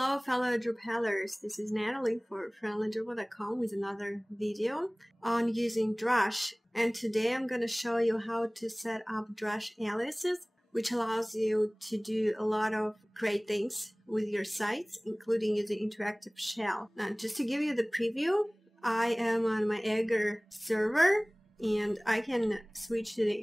Hello fellow Drupalers, this is Natalie for friendlydrupal.com with another video on using Drush and today I'm going to show you how to set up Drush aliases which allows you to do a lot of great things with your sites including using interactive shell. Now just to give you the preview, I am on my Aegir server and I can switch to the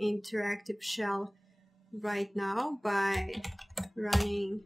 interactive shell right now by running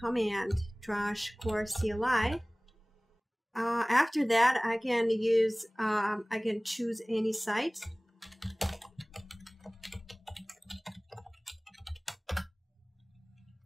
command drush core CLI. Uh, after that, I can use, um, I can choose any site.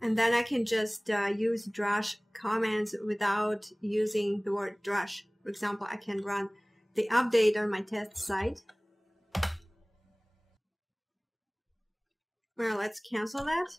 And then I can just uh, use drush commands without using the word drush. For example, I can run the update on my test site. Well, let's cancel that.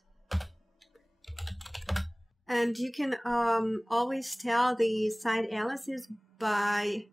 And you can um, always tell the site aliases by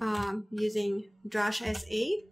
um, using Drush SA.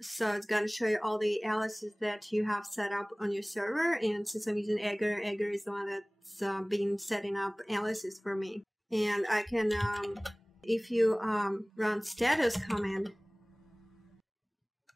So it's going to show you all the aliases that you have set up on your server. And since I'm using Aegir, Aegir is the one that's uh, been setting up aliases for me. And I can, um, if you um, run status command,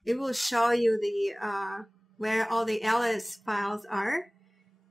it will show you the uh, where all the alias files are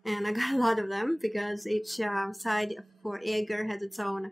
and I got a lot of them because each uh, side for Aegir has its own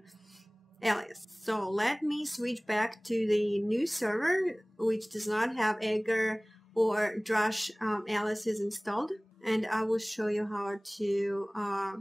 alias. So let me switch back to the new server which does not have Aegir or Drush um, aliases installed and I will show you how to uh,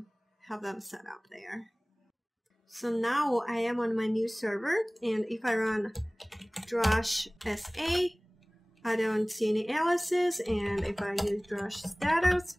have them set up there. So now I am on my new server and if I run drush SA I don't see any aliases and if I use drush status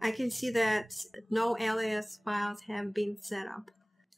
I can see that no alias files have been set up.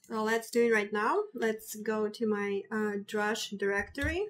So let's do it right now. Let's go to my uh, Drush directory.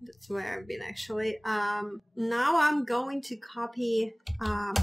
That's where I've been actually. Um, now I'm going to copy um,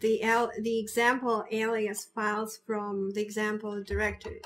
the, L the example alias files from the example directory.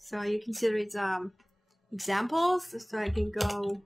So you consider it's um, examples. So I can go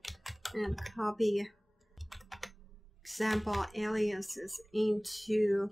and copy example aliases into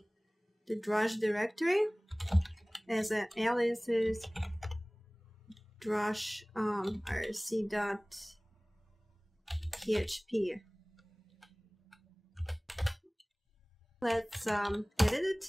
the drush directory as an aliases drush um, rc dot php. Let's um, edit it.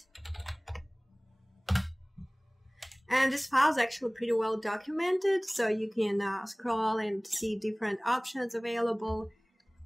And this file is actually pretty well documented, so you can uh, scroll and see different options available.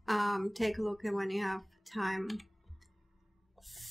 Um, take a look at when you have time.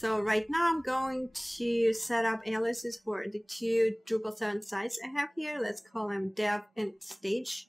So right now I'm going to set up aliases for the two Drupal 7 sites I have here. Let's call them dev and stage.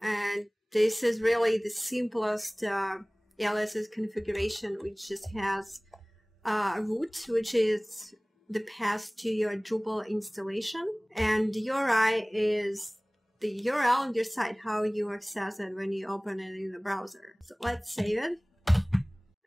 And this is really the simplest uh, aliases configuration, which just has a root, which is the path to your Drupal installation. And the URI is the URL on your site, how you access it when you open it in the browser. So let's save it.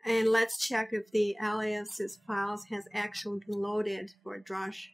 And let's check if the aliases files has actually been loaded for Drush.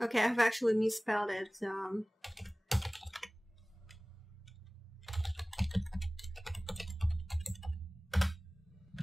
Okay, I've actually misspelled it. Um,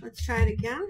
let's try it again.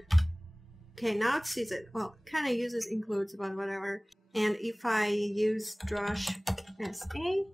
Okay, now it sees it. Well, kind of uses includes, but whatever. And if I use Drush SA,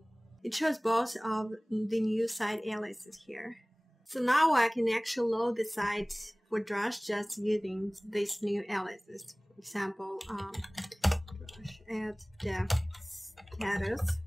it shows both of the new site aliases here. So now I can actually load the site for Drush just using these new aliases. For example, um, Drush add dev status.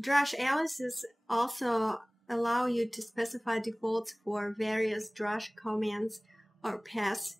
Drush aliases also allow you to specify defaults for various Drush commands or paths.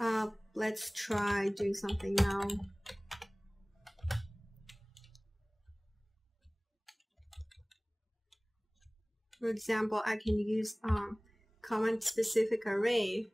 Uh, let's try doing something now. For example, I can use um, comment specific array.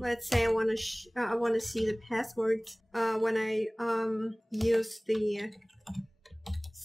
Let's say I want to uh, I want to see the password uh, when I um, use the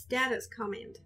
status command.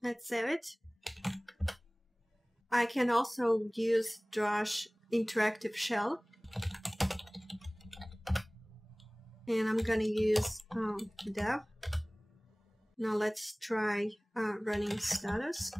Let's save it. I can also use Drush interactive shell. And I'm gonna use um, dev. Now let's try uh, running status.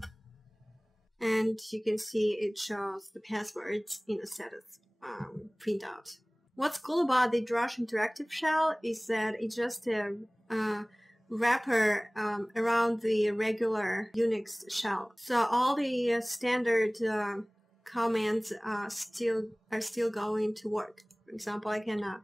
And you can see it shows the passwords in the status um, printout. What's cool about the Drush interactive shell is that it's just a uh, wrapper um, around the regular Unix shell. So all the uh, standard uh, commands uh, still are still going to work. For example, I can uh,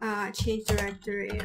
uh, change directory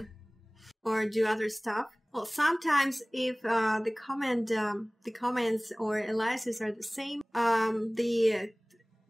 or do other stuff. Well, sometimes if uh, the command, um, the commands or aliases are the same, um, the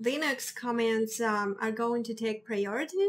Linux commands um, are going to take priority.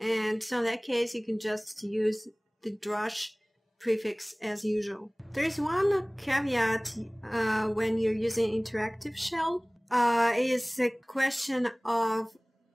And so in that case, you can just use the drush prefix as usual. There is one caveat uh, when you're using interactive shell. Uh, is a question of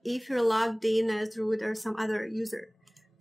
if you're logged in as root or some other user.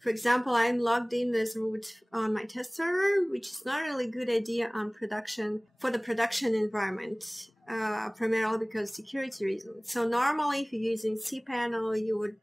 For example, I'm logged in as root on my test server, which is not a really good idea on production for the production environment, uh, primarily because security reasons. So normally, if you're using cPanel, you would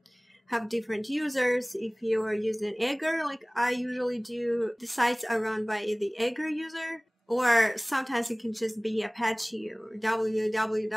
have different users. If you are using Aegir, like I usually do, the sites are run by the Aegir user, or sometimes it can just be Apache or www-data.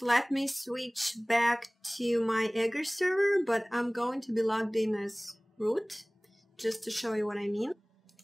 Let me switch back to my Aegir server, but I'm going to be logged in as root, just to show you what I mean.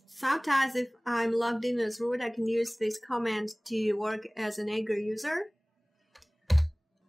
Sometimes if I'm logged in as root, I can use this command to work as an Aegir user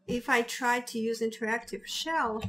if I try to use interactive shell,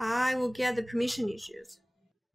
I will get the permission issues.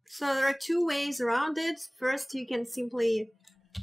So there are two ways around it. First, you can simply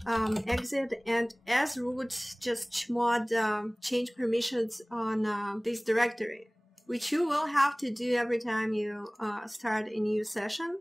um, exit and as root just chmod um, change permissions on uh, this directory, which you will have to do every time you uh, start a new session,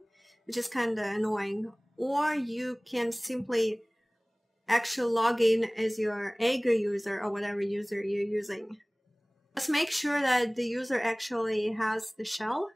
which is kind of annoying. Or you can simply actually log in as your Aegir user or whatever user you're using. Just make sure that the user actually has the shell.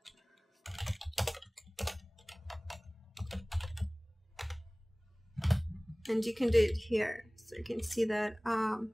And you can do it here. So you can see that um,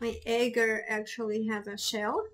my Aegir actually has a shell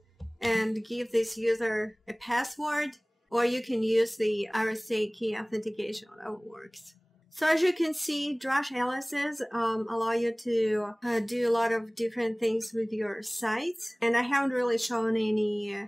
and give this user a password or you can use the RSA key authentication that works. So as you can see, Drush aliases um, allow you to uh, do a lot of different things with your site. And I haven't really shown any uh,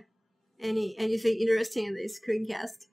any anything interesting in this screencast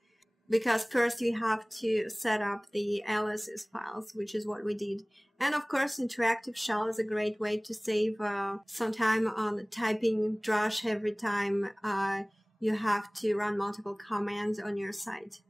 because first you have to set up the aliases files, which is what we did. And of course, interactive shell is a great way to save uh, some time on typing drush every time uh, you have to run multiple commands on your site.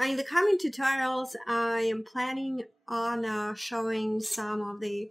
In the coming tutorials, I am planning on uh, showing some of the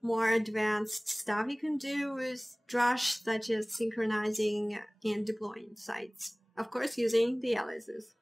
more advanced stuff you can do with Drush, such as synchronizing and deploying sites. Of course, using the aliases.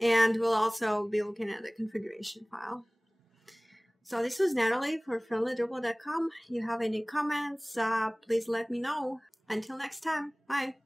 And we'll also be looking at the configuration file. So this was Natalie for friendlydrupal.com. You have any comments, uh, please let me know. Until next time, bye.